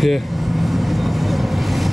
Yeah.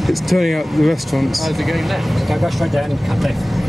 It's turning out the restaurants. How's it going left? Go, go straight down and cut left.